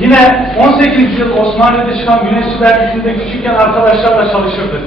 Yine 18 yıl Osmaniye'de çıkan Güneş Su Dergisi'nde küçükken arkadaşlarla çalışırdık.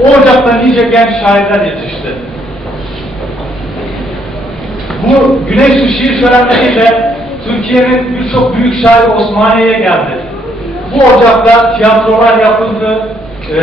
O ocakta nice genç şairler yetişti. Bu Güneş Su şiir şölenleriyle Türkiye'nin birçok büyük şair Osmaniye'ye geldi. Bu ocakta tiyatrolar yapıldı, e,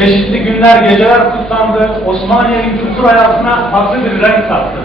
çeşitli günler, geceler kutlandı, Osmaniye'nin kültür hayatına farklı bir renk kattı.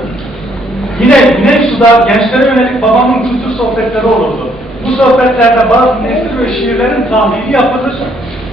Yine Güneş Su'da gençlere yönelik babamın kültür sohbetleri olurdu. Bu sohbetlerde bazı nesir ve şiirlerin tahlili yapılır.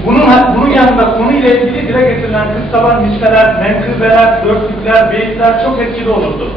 Bunun, bunun yanında konuyla ilgili dile getirilen kıssalar, listeler, menkıbeler, dörtlükler, beyitler çok etkili olurdu.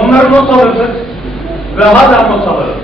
Onları not alırdık ve hala not alırım.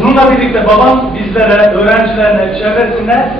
Bununla birlikte babam bizlere, öğrencilerine, çevresine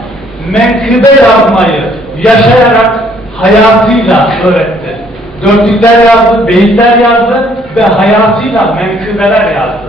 menkıbe yazmayı yaşayarak hayatıyla öğretti. Dörtlükler yazdı, beyitler yazdı ve hayatıyla menkıbeler yazdı.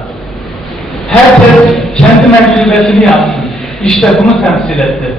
Herkes kendi menkıbesini yapsın. İşte bunu temsil etti.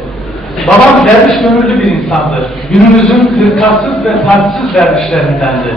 Babam derviş gönüllü bir insandır. Günümüzün hırkasız ve taçsız dervişlerindendi.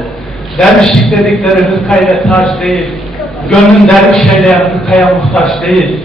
Dervişlik dedikleri hırka ile taç değil, gönlün derviş eyleyen hırkaya muhtaç değil.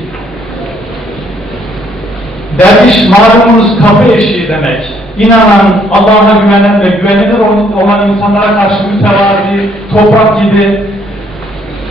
Derviş malumunuz kapı eşiği demek. İnanan, Allah'a güvenen ve güvenilir olan insanlara karşı mütevazi, toprak gibi,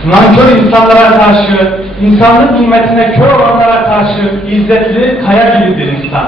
nankör insanlara karşı, insanlık nimetine kör olanlara karşı izzetli, kaya gibi bir insan.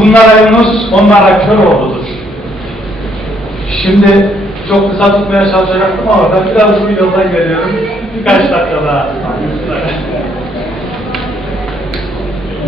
Bunlara Yunus, onlara kör oğludur. Şimdi çok kısa tutmaya çalışacaktım ama ben biraz bu yoldan geliyorum. Birkaç dakika daha.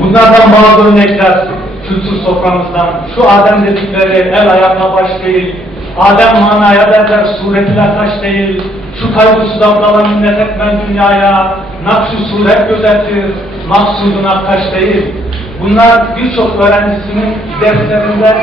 Bunlardan bazı örnekler kültür soframızdan. Şu Adem dedikleri el ayakla baş değil. Adem manaya derler suretine taş değil. Şu kaygı sudan minnet etmen dünyaya. Nakşu suret gözetir. Maksuduna taş değil. Bunlar birçok öğrencisinin derslerinde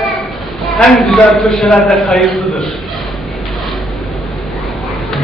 en güzel köşelerde kayıtlıdır.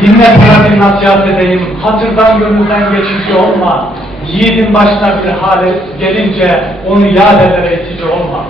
Dinle sana bir nasihat edeyim, hatırdan gönülden geçici olma. Yiğidin başına bir hale gelince onu yad ederek itici olma.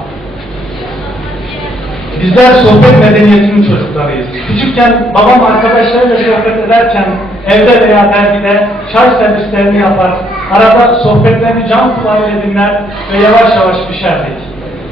Bizler sohbet medeniyetinin çocuklarıyız. Küçükken babam arkadaşlarıyla sohbet ederken evde veya dergide çay servislerini yapar, arada sohbetlerini can kulağıyla dinler ve yavaş yavaş pişerdik.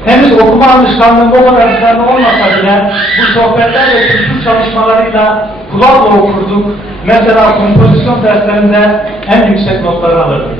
Henüz okuma alışkanlığım o kadar düzenli olmasa bile bu sohbetler ve kültür çalışmalarıyla kulakla okurduk. Mesela kompozisyon derslerinde en yüksek notları alırdık.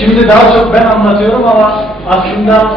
Şimdi daha çok ben anlatıyorum ama aslında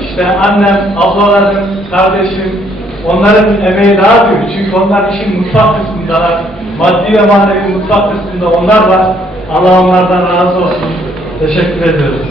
işte annem, ablalarım, kardeşim, onların emeği daha büyük. Çünkü onlar işin mutfak kısmındalar. Maddi ve manevi mutfak kısmında onlar var. Allah onlardan razı olsun. Teşekkür ediyoruz.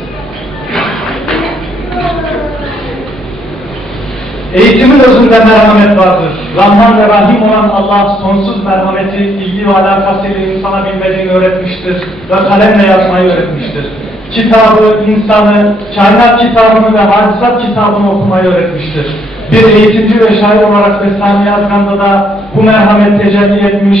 Eğitimin özünde merhamet vardır. Rahman ve Rahim olan Allah sonsuz merhameti, ilgi ve alakasıyla insana bilmediğini öğretmiştir ve kalemle yazmayı öğretmiştir. Kitabı, insanı, kainat kitabını ve hadisat kitabını okumayı öğretmiştir. Bir eğitimci ve şair olarak Bestami Yazgan'da da bu merhamet tecelli etmiş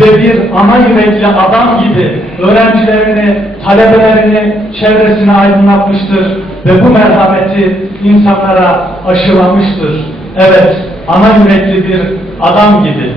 ve bir ana yürekli adam gibi öğrencilerini, talebelerini, çevresini aydınlatmıştır ve bu merhameti insanlara aşılamıştır. Evet, ana yürekli bir adam gibi.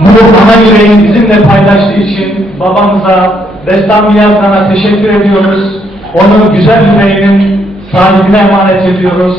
Bu ana yüreğin bizimle paylaştığı için babamıza, Bestami Yazgan'a teşekkür ediyoruz. Onu güzel yüreğinin sahibine emanet ediyoruz.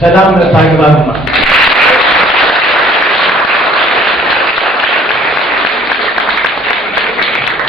Selam ve saygılarımla.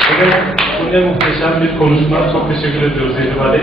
Bugün bu ne muhteşem bir konuşma. Çok teşekkür ediyoruz Elif Ali.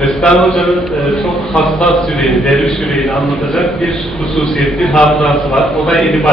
Vestan Hoca'nın e, çok hassas yüreğini, derviş yüreğini anlatacak bir hususiyet, bir hatırası var. O da Elif.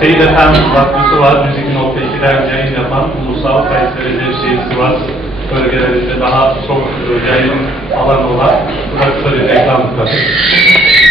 Seyit Efendi Vakfısı var. 102.2'den yayın yapan Ulusal Kayseri Nevşehir Sivas bölgelerinde daha çok yayın alan olan kısa bir reklam kıtası.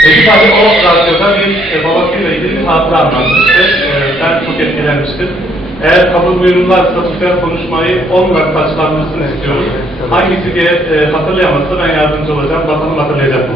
Elif Ali o radyoda bir e, babasıyla ilgili bir hatıra anlatmıştı. E, ben çok etkilenmiştim. Eğer kabul buyururlarsa bu konuşmayı 10 dakika açıklanmasını istiyorum. Hangisi diye e, hatırlayamazsa ben yardımcı olacağım. Bakalım hatırlayacak mı?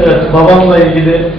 Evet, babamla ilgili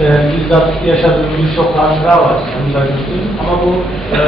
e, bizzat yaşadığım birçok hatıra var. Göstereyim. Ama bu e,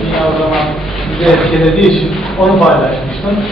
dünya o zaman bizi etkilediği için onu paylaşmıştım.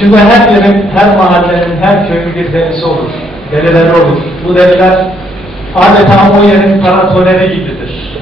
Şimdi her yerin, her mahallenin, her köyün bir delisi olur. derileri olur. Bu deriler adeta o yerin paratoneri gibidir.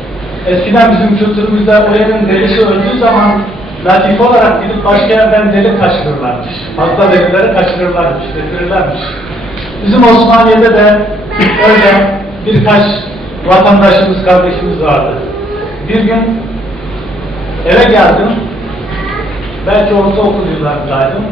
Eskiden bizim kültürümüzde o yerin derisi öldüğü zaman latife olarak gidip başka yerden deri kaçırırlarmış. Fazla derileri kaçırırlarmış, getirirlermiş. Bizim Osmaniye'de de öyle birkaç vatandaşımız, kardeşimiz vardı. Bir gün eve geldim, belki ortaokul yıllarındaydım.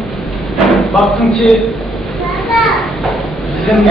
Baktım ki bizim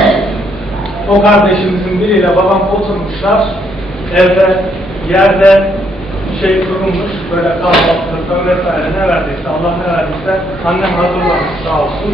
o kardeşimizin biriyle babam oturmuşlar. Evde, yerde şey kurulmuş, böyle kahvaltı, vesaire ne verdiyse, Allah ne verdiyse annem hazırlamış sağ olsun.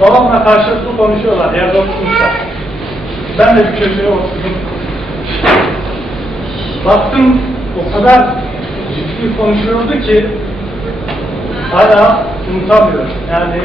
Babamla karşılıklı konuşuyorlar, yerde oturmuşlar. Ben de bir köşeye oturdum. Baktım o kadar ciddi konuşuyordu ki hala unutamıyorum. Yani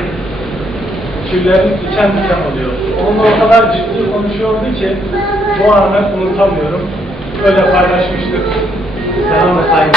tüylerim diken diken oluyor. Onunla o kadar ciddi konuşuyordu ki bu anı unutamıyorum. Öyle paylaşmıştık. Selam ve.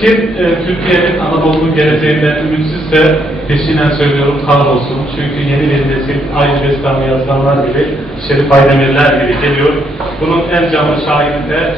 Kim e, Türkiye'nin Anadolu'nun geleceğinden ümitsizse peşinen söylüyorum kahrolsun. Çünkü yeni bir nesil aynı Bestami yazganlar gibi, Şerif Aydemirler gibi geliyor. Bunun en canlı şahidi de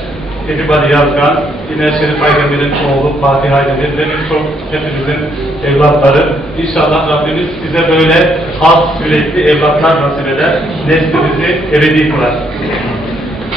Edip Ali Yazgan, yine Şerif Aydemir'in oğlu Fatih Aydemir ve birçok hepimizin evlatları. İnşallah Rabbimiz size böyle az yürekli evlatlar nasip eder. Neslinizi ebedi kılar.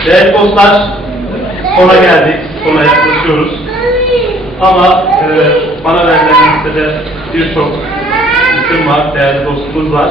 Değerli dostlar, sona geldik, sona yaklaşıyoruz. Ama e, bana verilen listede birçok isim var, değerli dostumuz var.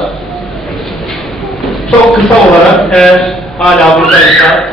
Çok kısa olarak eğer hala buradaysa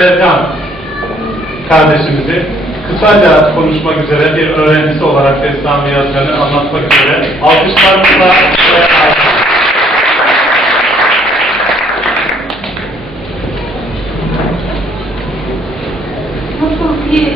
Ercan kardeşimizi kısaca konuşmak üzere bir öğrencisi olarak İslam yazılarını anlatmak üzere alkışlarımızla ve nasıl bir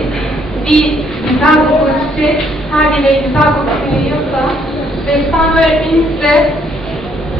bir güzel kokulu çiçek her dileği güzel kokusunu yiyorsa Ressam öğretmenimiz de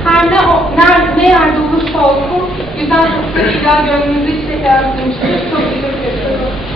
her ne, o, ne, ne yerde olursa olsun güzel kokusuyla gönlünüzü çiçek yaratmıştır. Çok teşekkür ederim.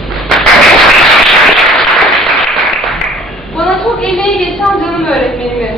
Bana çok emeği geçen canım öğretmenimi,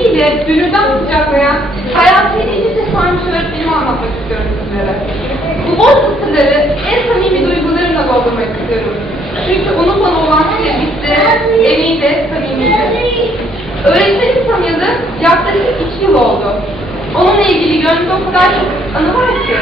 sevgiyle gönülden kucaklayan, hayatıyla iç içe sarmış öğretmenimi anlatmak istiyorum sizlere. Bu boş kısırları en samimi duygularımla doldurmak istiyorum. Çünkü onun bana olan sevgisi, emeği de samimiydi. Öğretmenimi tanıyalı yaklaşık iki yıl oldu. Onunla ilgili gönlümde o kadar çok anı var ki.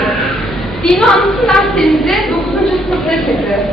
Dini anlatım derslerimizi 9. sınıfta çekti.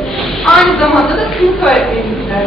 Aynı zamanda da sınıf öğretmenimizdi.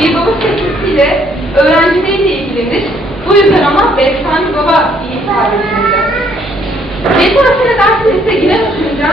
Bir baba sevgisiyle öğrencileriyle ilgilenir. Bu yüzden ona Bestami Baba diye hitap edildi. Geçen sene derslerimize giren uçunca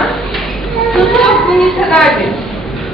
sınıfta yokluğunu hissederdik.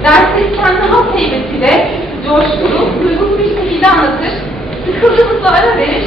Dersleri kendi has heybetiyle coşkulu, duygulu bir şekilde anlatır, sıkıldığımızda ara verir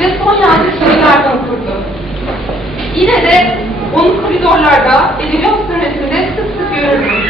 ve son yazdığı sorulardan okurdu. Yine de onu koridorlarda, edebiyat sürmesinde sık sık görürdüm.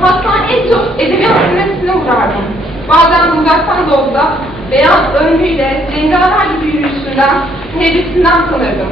Hatta en çok edebiyat sürmesine uğrardım. Bazen uzaktan da olsa beyaz önlüğüyle, rengarenk gibi yürüyüşünden, heybetinden tanırdım.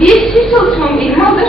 Bir şiir çalışmamı elime alır.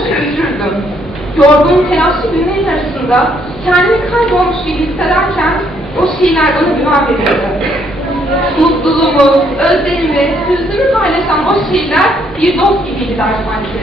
Yorgun, telaşlı günlerin arasında kendimi kaybolmuş gibi hissederken o şiirler bana güven verirdi. Mutluluğumu, özlemimi, hüznümü paylaşan o şiirler bir dost gibiydiler sanki.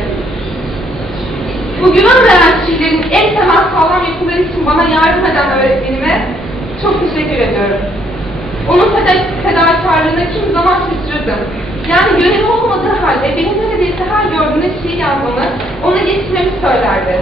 Bu güven veren şiirlerin en temel sağlam yapıları için bana yardım eden öğretmenime çok teşekkür ediyorum. Onun feda fedakarlığına kim zaman şaşırırdım. Yani görevi olmadığı halde benim neredeyse her gördüğümde şiir yazmamı, ona getirmemi söylerdi.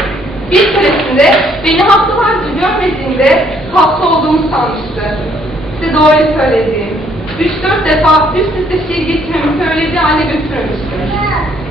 Bir keresinde beni haftalarca görmediğinde hasta olduğumu sanmıştı. Size doğruyu söylediğim. Üç dört defa üst üste şiir getirmemi söylediği hale götürmemiştim.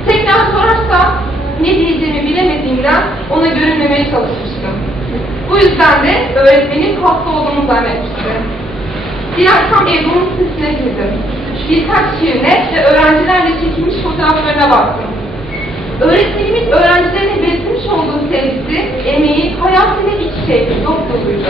Tekrar sorarsa ne diyeceğimi bilemediğimden ona görünmemeye çalışmıştım. Bu yüzden de öğretmenin hasta olduğumu zannetmişti. Bir akşam Ebru'nun sitesine girdim. Birkaç şiirine ve öğrencilerle çekilmiş fotoğraflarına baktım. Öğretmenimin öğrencilerine beslemiş olduğu sevgisi, emeği, hayatıyla iç şeydi, yok doluydu.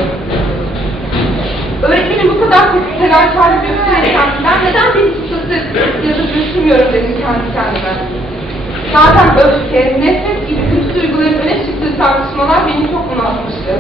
Öğretmenim bu kadar fedakarlık gösterirken ben neden bir kısası yazıp düşünmüyorum dedim kendi kendime. Zaten öfke, nefret gibi kötü duyguların öne çıktığı tartışmalar beni çok bunaltmıştı.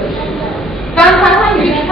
Ben herhangi bir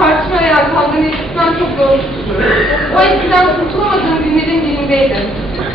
çok tutuluyorum. O etkiden kurtulamadığım günlerin birindeydim.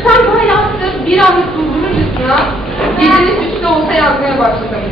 Sanki hayatta bir anlık durdururcasına gecenin üçte olsa yazmaya başladım.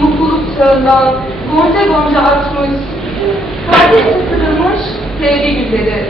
Mutluluk çağından gonca gonca açmış, kardeşçe sarılmış sevgi gülleri.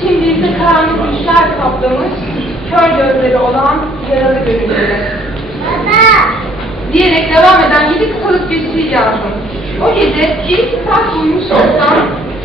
Şimdi ise karanlık düşler kaplamış, kör gözleri olan yaralı gönülleri. Diyerek devam eden yedi kısalık bir şiir yazdım. O gece bir iki saat uyumuş olsam,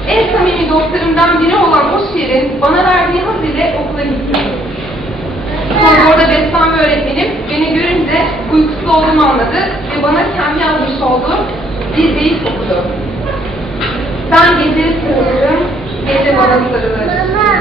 en samimi dostlarımdan biri olan o şiirin bana verdiği haz ile okula gittim. Sonra orada Bestami öğretmenim beni görünce uykusuz olduğumu anladı ve bana kendi yazmış olduğu bir beyit okudu. Ben gece sarılırım, gece bana sarılır.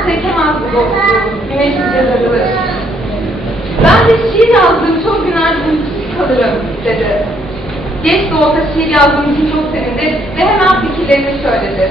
Çekemez bu dostluğu, güneş sarılır. Ben de şiir yazdığım çok günlerde uykusuz kalırım dedi. Geç de şiir yazdığım çok sevindi ve hemen fikirlerini söyledi.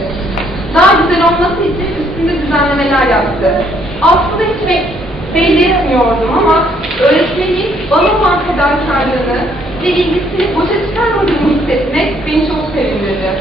Daha güzel olması için üstünde düzenlemeler yaptı. Aslında hiç be- belli etmiyordum ama öğretmenin bana olan fedakarlığını ve ilgisini boşa çıkarmadığımı hissetmek beni çok sevindirdi.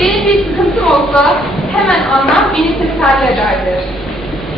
Benim bir sıkıntım olsa hemen anlar beni teselli ederdi.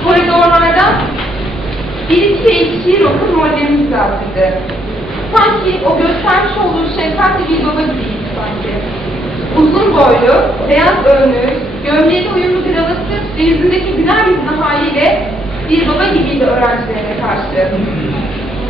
Koridorlarda bir iki şiir okur moralimi düzeltirdi. Sanki o göstermiş olduğu şefkatli bir baba gibiydi sanki. Uzun boylu, beyaz önlü, gömleğine uyumlu bir havası ve yüzündeki güler yüzlü haliyle bir baba gibiydi öğrencilerine karşı.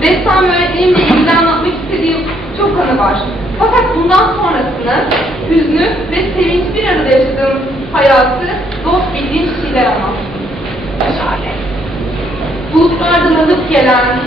Ressam öğretmenimle ilgili anlatmak istediği çok anı var. Fakat bundan sonrasını, hüznü ve sevinç bir arada yaşadığım hayatı dost bildiğim şiirler anlattım. Bulutlardan alıp gelen,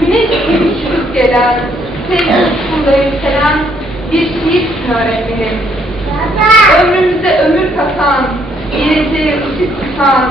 güneş gibi çıkıp gelen, sevgi ufkunda yükselen bir şiirsin öğretmenim. Ömrümüze ömür katan, geleceğe ışık tutan,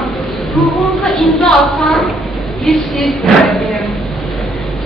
ruhumuza imza atan bir şiirsin öğretmenim.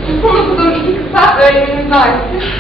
Bu son okuduğum iki kısa öğretmenimize aittir.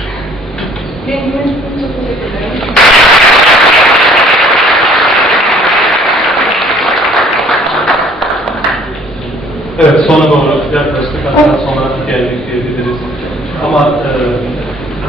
Benim için çok teşekkür ederim. Evet, sona doğru yaklaştık. Hatta sona geldik diyebiliriz. Ama e,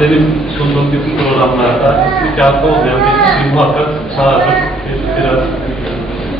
benim sunduğum bütün programlarda kağıtta olmayan bir muhakkak. Bir, biraz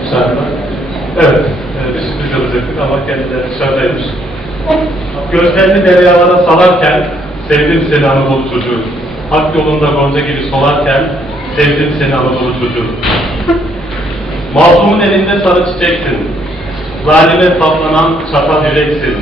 dışarıda. Evet, e, bir sürpriz yapacaktık ama kendileri dışarıdaymış. Gözlerini deryalara salarken sevdim seni Anadolu çocuğu. Hak yolunda gonca gibi solarken sevdim seni Anadolu çocuğu. Mazlumun elinde sarı çiçeksin. Zalime saplanan çapa yüreksin.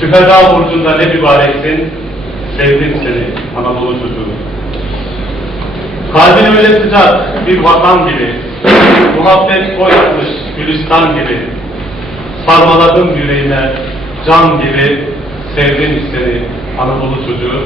Şüpheda burcunda ne mübareksin. Sevdim seni Anadolu çocuğu. Kalbin öyle sıcak bir vatan gibi. Muhabbet boyatmış Gülistan gibi. Sarmaladım yüreğime can gibi. Sevdim seni Anadolu çocuğu.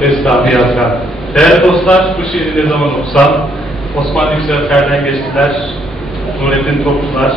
Bestami Yazgan. Değerli dostlar, bu şiiri ne zaman okusam, Osman Yüksel Ferden geçtiler, Nurettin Topçular,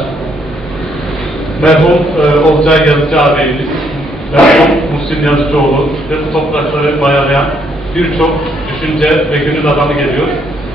merhum e, Olcay Yazıcı ağabeyimiz, Muhsin Yazıcıoğlu ve bu toprakları bayalayan birçok düşünce ve gönül adamı geliyor.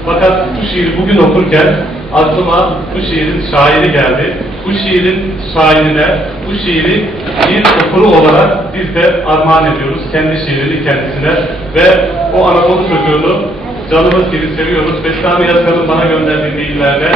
Fakat bu şiiri bugün okurken aklıma bu şiirin şairi geldi. Bu şiirin şairine, bu şiiri bir okuru olarak biz de armağan ediyoruz. Kendi şiirini kendisine ve o Anadolu çocuğunu canımız gibi seviyoruz. Bestami Yazgan'ın bana gönderdiği bilgilerle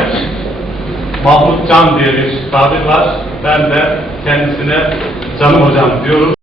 Mahmut Can diye bir tabir var. Ben de kendisine canım hocam diyorum.